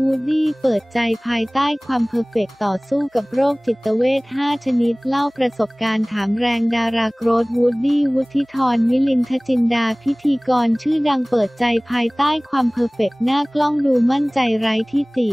วูดดี้เปิดใจภายใต้ความ perfect ต่อสู้กับโรคจิตเวช 5 ชนิดเล่าประสบการณ์ถามแรงดาราโกรธวูดดี้วุฒิธรมิลินทจินดาพิธีกรชื่อดังเปิดใจภายใต้ความ perfect หน้ากล้องดูมั่นใจไร้ที่ติ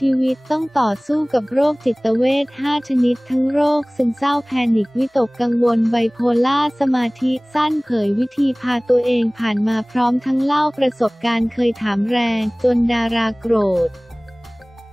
ชีวิตต้องต่อสู้กับโรคจิตเวท5ชนิด ทั้งโรคซึมเศร้าแพนิควิตกกังวลไบโพล่าสมาธิสั้นเผยวิธีพาตัวเองผ่านมาพร้อมทั้งเล่าประสบการณ์เคยถามแรง จนดาราโกรธ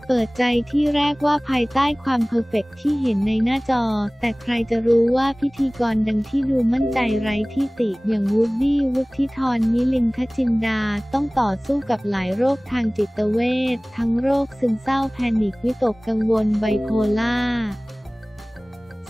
เปิดใจที่แรกว่าภายใต้ความ perfect ที่เห็นในหน้าจอ แต่ใครจะรู้ว่าพิธีกรดังที่ดูมั่นใจไร้ที่ติ อย่างวูดดี้วุฒิธรมิลินทจินดา ต้องต่อสู้กับหลายโรคทางจิตเวชทั้งโรคซึมเศร้าแพนิควิตกกังวลไบโพล่า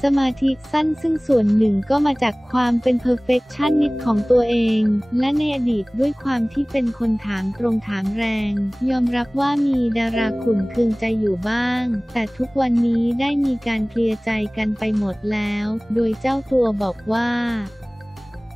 สมาธิสั้นซึ่งส่วนหนึ่งก็มาจากความเป็น perfectionist ของตัวเอง และในอดีตด้วยความที่เป็นคนถามตรงถามแรง ยอมรับว่ามีดาราขุนเคืองใจอยู่บ้าง แต่ทุกวันนี้ได้มีการเคลียร์ใจกันไปหมดแล้ว โดยเจ้าตัวบอกว่า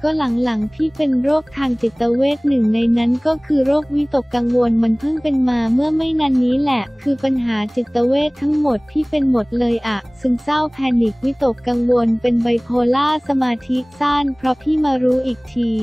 ก็หลังๆ ที่เป็นโรคทางจิตเวชหนึ่งในนั้นก็คือโรควิตกกังวลมันเพิ่งเป็นมาเมื่อไม่นานนี้แหละ คือปัญหาจิตเวชทั้งหมดที่เป็นหมดเลยอะ ซึมเศร้าแพนิควิตกกังวลเป็นไบโพล่าสมาธิสั้นเพราะพี่มารู้อีกที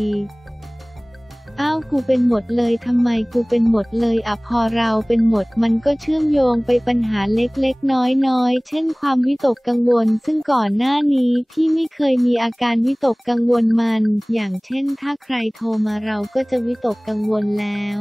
อ้าวกูเป็นหมดเลยทำไมกูเป็นหมดเลยอะพอเราเป็นหมดมันก็เชื่อมโยงไปปัญหาเล็กๆ น้อยๆ เช่นความวิตกกังวล ซึ่งก่อนหน้านี้พี่ไม่เคยมีอาการวิตกกังวลมัน อย่างเช่นถ้าใครโทรมาเราก็จะวิตกกังวลแล้ว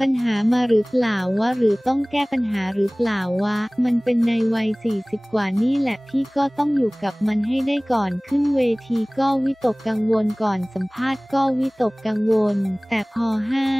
ปัญหามาหรือเปล่าวะหรือต้องแก้ปัญหาหรือเปล่าวะ มันเป็นในวัย 40 กว่านี่แหละพี่ก็ต้องอยู่กับมันให้ได้ก่อนขึ้นเวทีก็วิตกกังวลก่อนสัมภาษณ์ก็วิตกกังวล แต่พอ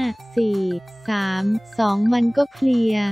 5 4 3 2 มันก็เคลียร์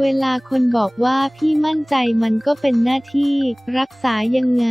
เวลาคนบอกว่าพี่มั่นใจมันก็เป็นหน้าที่ รักษายังไง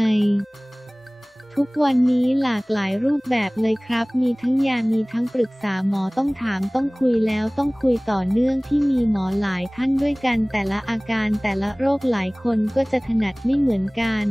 ทุกวันนี้หลากหลายรูปแบบเลยครับ มีทั้งยามีทั้งปรึกษาหมอต้องถามต้องคุยแล้วต้องคุยต่อเนื่องที่มีหมอหลายท่านด้วยกันแต่ละอาการแต่ละโรคหลายคนก็จะถนัดไม่เหมือนกัน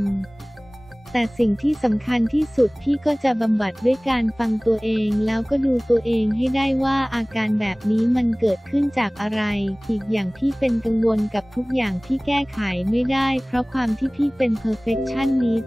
แต่สิ่งที่สำคัญที่สุดพี่ก็จะบำบัดด้วยการฟังตัวเองแล้วก็ดูตัวเองให้ได้ว่าอาการแบบนี้มันเกิดขึ้นจากอะไร อีกอย่างพี่เป็นกังวลกับทุกอย่างที่แก้ไขไม่ได้ เพราะความที่พี่เป็น perfectionist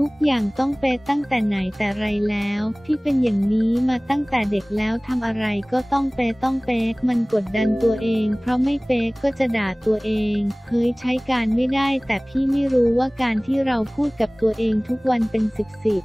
ทุกอย่างต้องเป๊ะตั้งแต่ไหนแต่ไรแล้ว พี่เป็นอย่างนี้มาตั้งแต่เด็กแล้วทำอะไรก็ต้องเป๊ะต้องเป๊ะมันกดดันตัวเอง เพราะไม่เป๊ะก็จะด่าตัวเองเฮ้ยใช้การไม่ได้ แต่พี่ไม่รู้ว่าการที่เราพูดกับตัวเองทุกวันเป็นสิบสิบ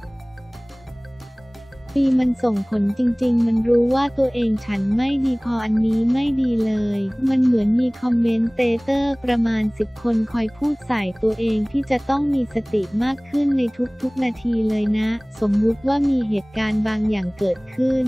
ปีมันส่งผลจริง ๆ มันรู้ว่าตัวเองฉันไม่ดีพออันนี้ไม่ดีเลย มันเหมือนมี commentator ประมาณ 10 คนคอยพูดใส่ตัวเองที่จะต้องมีสติมากขึ้นในทุกๆนาทีเลยนะ สมมุติว่ามีเหตุการณ์บางอย่างเกิดขึ้น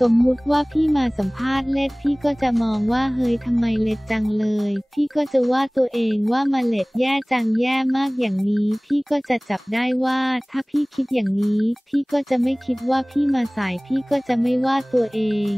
สมมุติว่าพี่มาสัมภาษณ์ late พี่ก็จะมองว่าเฮ้ยทำไม late จังเลย พี่ก็จะว่าตัวเองว่ามา late แย่จังแย่มากอย่างนี้ พี่ก็จะจับได้ว่าถ้าพี่คิดอย่างนี้ พี่ก็จะไม่คิดว่าพี่มาสายพี่ก็จะไม่ว่าตัวเอง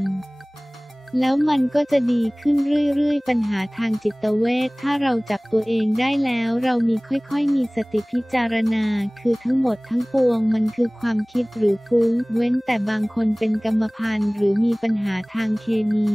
แล้วมันก็จะดีขึ้นเรื่อยๆ ปัญหาทางจิตเวชถ้าเราจับตัวเองได้แล้ว เรามีค่อยๆ มีสติพิจารณา คือทั้งหมดทั้งปวงมันคือความคิดหรือฟุ้งเว้นแต่บางคนเป็นกรรมพันธุ์หรือมีปัญหาทางเคมี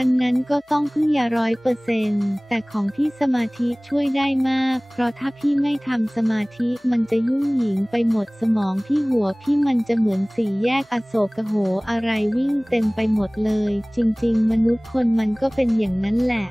อันนั้นก็ต้องพึ่งยาร้อยเปอร์เซนต์แต่ของที่สมาธิช่วยได้มาก เพราะถ้าพี่ไม่ทำสมาธิมันจะยุ่งหยิงไปหมดสมองพี่หัวพี่มันจะเหมือนสี่แยกอโศกโหอะไรวิ่งเต็มไปหมดเลย จริง ๆ มนุษย์คนมันก็เป็นอย่างนั้นแหละ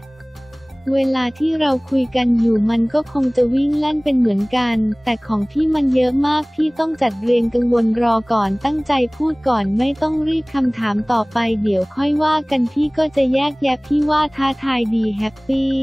เวลาที่เราคุยกันอยู่มันก็คงจะวิ่งแล่นเป็นเหมือนกัน แต่ของพี่มันเยอะมากพี่ต้องจัดเรียงกังวลรอก่อนตั้งใจพูดก่อนไม่ต้องรีบคำถามต่อไปเดี๋ยวค่อยว่ากันพี่ก็จะแยกแยะพี่ว่าท้าทายดีแฮปปี้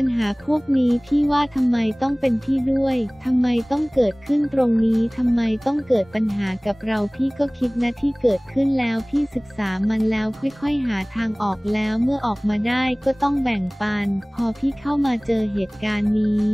ปัญหาพวกนี้พี่ว่าทำไมต้องเป็นพี่ด้วย ทำไมต้องเกิดขึ้นตรงนี้ ทำไมต้องเกิดปัญหากับเราพี่ก็คิดนะที่เกิดขึ้นแล้วพี่ศึกษามันแล้วค่อยๆหาทางออกแล้วเมื่อออกมาได้ก็ต้องแบ่งปัน พอพี่เข้ามาเจอเหตุการณ์นี้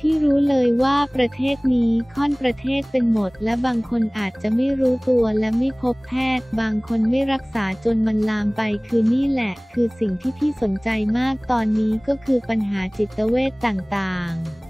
ที่รู้เลยว่าประเทศนี้ค่อนประเทศเป็นหมด และบางคนอาจจะไม่รู้ตัวและไม่พบแพทย์ บางคนไม่รักษาจนมันลามไป คือนี่แหละ คือสิ่งที่พี่สนใจมากตอนนี้ก็คือปัญหาจิตเวชต่างๆ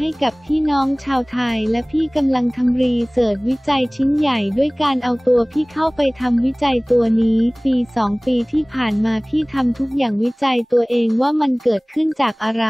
ให้กับพี่น้องชาวไทยและพี่กำลังทำรีเสิร์ชวิจัยชิ้นใหญ่ด้วยการเอาตัวพี่เข้าไปทำวิจัยตัวนี้ ปีสองปีที่ผ่านมาพี่ทำทุกอย่างวิจัยตัวเองว่ามันเกิดขึ้นจากอะไร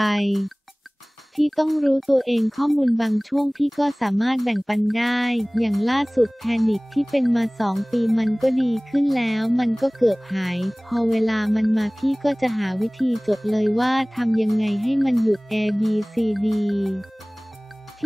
ที่ต้องรู้ตัวเองข้อมูลบางช่วงพี่ก็สามารถแบ่งปันได้ อย่างล่าสุดแพนิคที่เป็นมาสองปีมันก็ดีขึ้นแล้วมันก็เกือบหาย พอเวลามันมาพี่ก็จะหาวิธีจดเลยว่าทำยังไงให้มันหยุด A B C D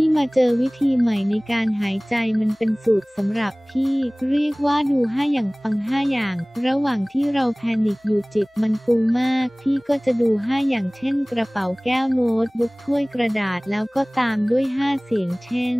ที่มาเจอวิธีใหม่ในการหายใจมันเป็นสูตรสำหรับพี่เรียกว่าดูห้าอย่างฟังห้าอย่าง ระหว่างที่เราแพนิคอยู่จิตมันฟุ้งมาก พี่ก็จะดูห้าอย่างเช่น กระเป๋าแก้วโน้ตบุ๊กถ้วยกระดาษแล้วก็ตามด้วยห้าเสียงเช่น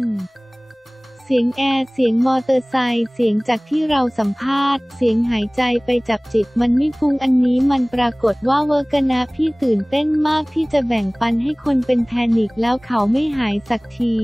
เสียงแอร์ เสียงมอเตอร์ไซค์เสียงจากที่เราสัมภาษณ์ เสียงหายใจไปจับจิตมันไม่ฟุ้งอันนี้มันปรากฏว่า work นะพี่ตื่นเต้นมากที่จะแบ่งปันให้คนเป็นแพนิคแล้วเขาไม่หายสักที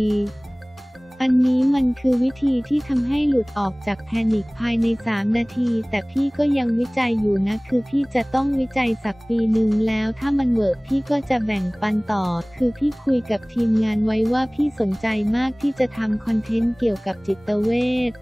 อันนี้มันคือวิธีที่ทำให้หลุดออกจากแพนิคภายใน 3 นาที แต่พี่ก็ยังวิจัยอยู่นะ คือพี่จะต้องวิจัยสักปีหนึ่งแล้ว ถ้ามัน work พี่ก็จะแบ่งปันต่อ คือพี่คุยกับทีมงานไว้ว่าพี่สนใจมากที่จะทำคอนเทนต์เกี่ยวกับจิตเวช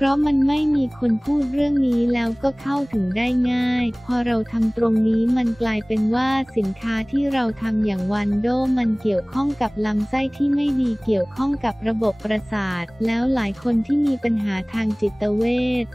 เพราะมันไม่มีคนพูดเรื่องนี้แล้วก็เข้าถึงได้ง่าย พอเราทำตรงนี้มันกลายเป็นว่าสินค้าที่เราทำอย่างวันโดมันเกี่ยวข้องกับลำไส้ที่ไม่ดีเกี่ยวข้องกับระบบประสาท แล้วหลายคนที่มีปัญหาทางจิตเวช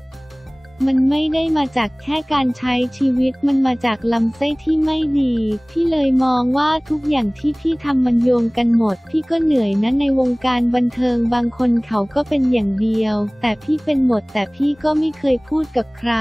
มันไม่ได้มาจากแค่การใช้ชีวิตมันมาจากลำไส้ที่ไม่ดี พี่เลยมองว่าทุกอย่างที่พี่ทำมันโยงกันหมด พี่ก็เหนื่อยนะในวงการบันเทิงบางคนเขาก็เป็นอย่างเดียว แต่พี่เป็นหมดแต่พี่ก็ไม่เคยพูดกับใคร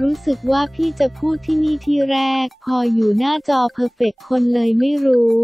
รู้สึกว่าพี่จะพูดที่นี่ที่แรก พออยู่หน้าจอ perfect คนเลยไม่รู้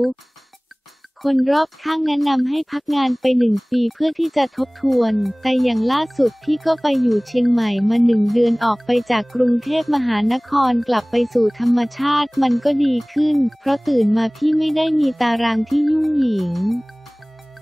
คนรอบข้างแนะนำให้พักงานไปหนึ่งปีเพื่อที่จะทบทวน แต่อย่างล่าสุดพี่ก็ไปอยู่เชียงใหม่มาหนึ่งเดือนออกไปจากกรุงเทพมหานครกลับไปสู่ธรรมชาติมันก็ดีขึ้น เพราะตื่นมาพี่ไม่ได้มีตารางที่ยุ่งเหยิง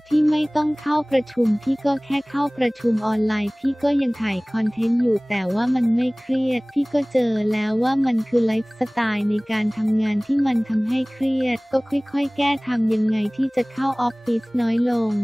ที่ไม่ต้องเข้าประชุมพี่ก็แค่เข้าประชุมออนไลน์ พี่ก็ยังถ่ายคอนเทนต์อยู่แต่ว่ามันไม่เครียด พี่ก็เจอแล้วว่ามันคือไลฟ์สไตล์ในการทำงานที่มันทำให้เครียด ก็ค่อยๆ แก้ทำยังไงที่จะเข้าออฟฟิศน้อยลง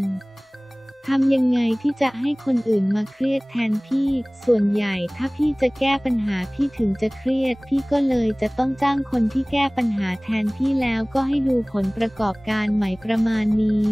ทำยังไงที่จะให้คนอื่นมาเครียดแทนพี่ ส่วนใหญ่ถ้าพี่จะแก้ปัญหาพี่ถึงจะเครียด พี่ก็เลยจะต้องจ้างคนที่แก้ปัญหาแทนพี่แล้วก็ให้ดูผลประกอบการใหม่ประมาณนี้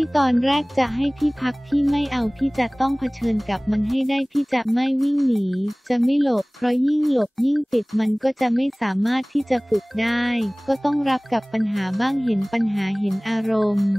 ที่ตอนแรกจะให้พี่พักพี่ไม่เอาพี่จะต้องเผชิญกับมันให้ได้พี่จะไม่วิ่งหนี จะไม่หลบ เพราะยิ่งหลบยิ่งติดมันก็จะไม่สามารถที่จะฝึกได้ ก็ต้องรับกับปัญหาบ้างเห็นปัญหาเห็นอารมณ์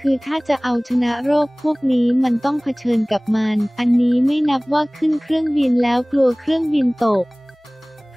คือถ้าจะเอาชนะโรคพวกนี้มันต้องเผชิญกับมัน อันนี้ไม่นับว่าขึ้นเครื่องบินแล้วกลัวเครื่องบินตก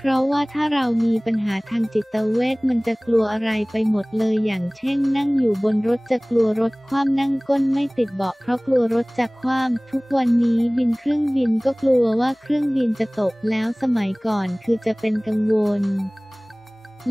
เพราะว่าถ้าเรามีปัญหาทางจิตเวชมันจะกลัวอะไรไปหมดเลยอย่างเช่น นั่งอยู่บนรถจะกลัวรถคว่ำนั่งก้นไม่ติดเบาะเพราะกลัวรถจะคว่ำทุกวันนี้บินเครื่องบินก็กลัวว่าเครื่องบินจะตกแล้วสมัยก่อนคือจะเป็นกังวล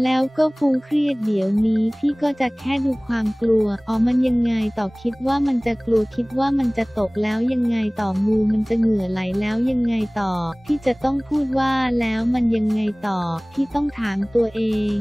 แล้วก็ฟุ้งเครียดเดี๋ยวนี้พี่ก็จะแค่ดูความกลัว อ๋อมันยังไงต่อคิดว่ามันจะกลัวคิดว่ามันจะตกแล้วยังไงต่อมูมันจะเหงื่อไหลแล้วยังไงต่อพี่จะต้องพูดว่าแล้วมันยังไงต่อพี่ต้องถามตัวเอง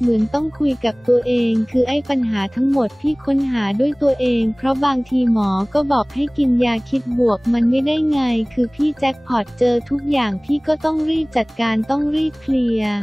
เหมือนต้องคุยกับตัวเอง คือไอ้ปัญหาทั้งหมดพี่ค้นหาด้วยตัวเอง เพราะบางทีหมอก็บอกให้กินยาคิดบวกมันไม่ได้ไง คือพี่แจ็คพอตเจอทุกอย่างพี่ก็ต้องรีบจัดการต้องรีบเคลียร์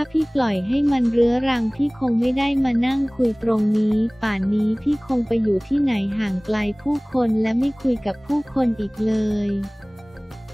ถ้าพี่ปล่อยให้มันเรื้อรังพี่คงไม่ได้มานั่งคุยตรงนี้ ป่านนี้พี่คงไปอยู่ที่ไหนห่างไกลผู้คนและไม่คุยกับผู้คนอีกเลย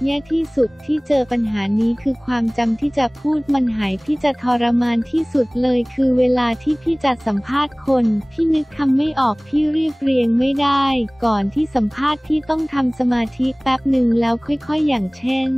แย่ที่สุดที่เจอปัญหานี้คือความจำที่จะพูดมันหายพี่จะทรมานที่สุดเลยคือเวลาที่พี่จะสัมภาษณ์คน พี่นึกคำไม่ออกพี่เรียบเรียงไม่ได้ ก่อนที่สัมภาษณ์พี่ต้องทำสมาธิแป๊บหนึ่งแล้วค่อยๆอย่างเช่น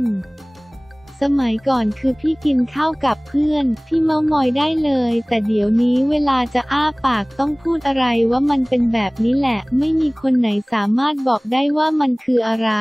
สมัยก่อนคือพี่กินข้าวกับเพื่อน พี่เมามอยได้เลย แต่เดี๋ยวนี้เวลาจะอ้าปากต้องพูดอะไรว่ามันเป็นแบบนี้แหละ ไม่มีคนไหนสามารถบอกได้ว่ามันคืออะไร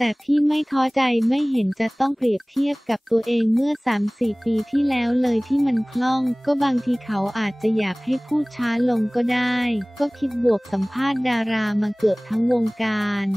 แต่พี่ไม่ท้อใจไม่เห็นจะต้องเปรียบเทียบกับตัวเองเมื่อ 3-4 ปีที่แล้วเลยที่มันคล่อง ก็บางทีเขาอาจจะอยากให้พูดช้าลงก็ได้ ก็คิดบวกสัมภาษณ์ดารามาเกือบทั้งวงการ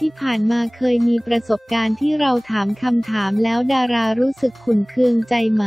ที่ผ่านมาเคยมีประสบการณ์ที่เราถามคำถามแล้วดารารู้สึกขุนเคืองใจไหม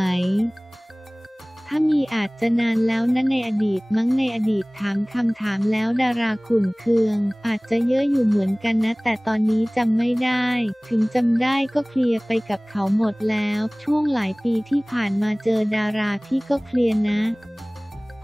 ถ้ามีอาจจะนานแล้วนะในอดีตมั้งในอดีตถามคำถามแล้วดาราขุนเคือง อาจจะเยอะอยู่เหมือนกันนะ แต่ตอนนี้จำไม่ได้ ถึงจำได้ก็เคลียร์ไปกับเขาหมดแล้ว ช่วงหลายปีที่ผ่านมาเจอดาราที่ก็เคลียร์นะ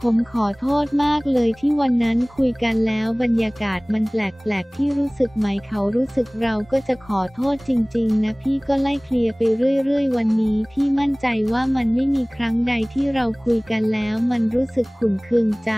ผมขอโทษมากเลยที่วันนั้นคุยกันแล้วบรรยากาศมันแปลกๆที่รู้สึกไหมเขารู้สึกเราก็จะขอโทษจริงๆ นะพี่ก็ไล่เคลียร์ไปเรื่อยๆ วันนี้พี่มั่นใจว่ามันไม่มีครั้งใดที่เราคุยกันแล้วมันรู้สึกขุ่นเคืองใจ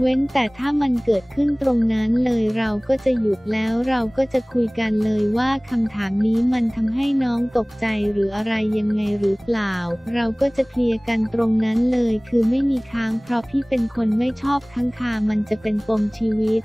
เว้นแต่ถ้ามันเกิดขึ้นตรงนั้นเลยเราก็จะหยุดแล้วเราก็จะคุยกันเลยว่าคำถามนี้มันทำให้น้องตกใจหรืออะไรยังไงหรือเปล่า เราก็จะเคลียร์กันตรงนั้นเลย คือไม่มีค้างเพราะพี่เป็นคนไม่ชอบค้างคามันจะเป็นปมชีวิต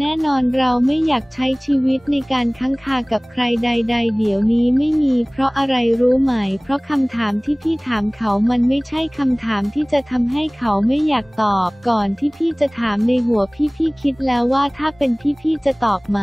แน่นอนเราไม่อยากใช้ชีวิตในการค้างคากับใครใด ๆ เดี๋ยวนี้ไม่มีเพราะอะไรรู้ไหม เพราะคำถามที่พี่ถามเขามันไม่ใช่คำถามที่จะทำให้เขาไม่อยากตอบก่อนที่พี่จะถามในหัวพี่พี่คิดแล้วว่าถ้าเป็นพี่พี่จะตอบไหม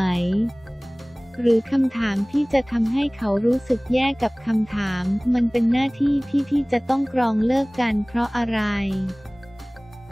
หรือคำถามที่จะทำให้เขารู้สึกแย่กับคำถาม มันเป็นหน้าที่ที่พี่จะต้องกรองเลิกกันเพราะอะไร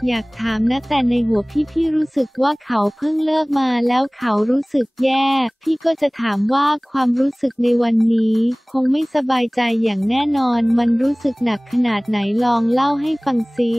อยากถามนะแต่ในหัวพี่พี่รู้สึกว่าเขาเพิ่งเลิกมาแล้วเขารู้สึกแย่ พี่ก็จะถามว่าความรู้สึกในวันนี้ คงไม่สบายใจอย่างแน่นอน มันรู้สึกหนักขนาดไหนลองเล่าให้ฟังซิ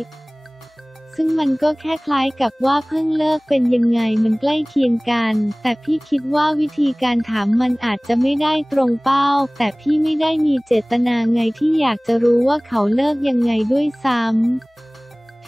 ซึ่งมันก็แค่คล้ายกับว่าเพิ่งเลิกเป็นยังไงมันใกล้เคียงกัน แต่พี่คิดว่าวิธีการถามมันอาจจะไม่ได้ตรงเป้า แต่พี่ไม่ได้มีเจตนาไงที่อยากจะรู้ว่าเขาเลิกยังไงด้วยซ้ำ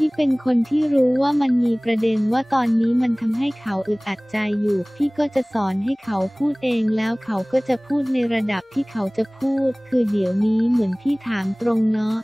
พี่เป็นคนที่รู้ว่ามันมีประเด็นว่าตอนนี้มันทำให้เขาอึดอัดใจอยู่ พี่ก็จะสอนให้เขาพูดเองแล้วเขาก็จะพูดในระดับที่เขาจะพูด คือเดี๋ยวนี้เหมือนพี่ถามตรงเนาะ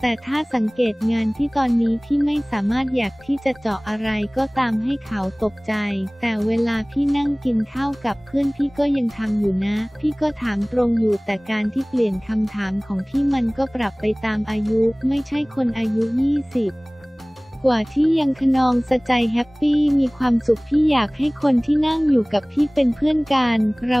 แต่ถ้าสังเกตงานที่ตอนนี้พี่ไม่สามารถอยากที่จะเจาะอะไรก็ตามให้เขาตกใจ แต่เวลาพี่นั่งกินข้าวกับเพื่อนพี่ก็ยังทำอยู่นะ พี่ก็ถามตรงอยู่แต่การที่เปลี่ยนคำถามของพี่มันก็ปรับไปตามอายุ ไม่ใช่คนอายุ 20กว่าที่ยังขนองสะใจแฮปปี้มีความสุขพี่อยากให้คนที่นั่งอยู่กับพี่เป็นเพื่อนกัน เรา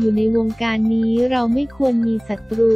อยู่ในวงการนี้เราไม่ควรมีศัตรู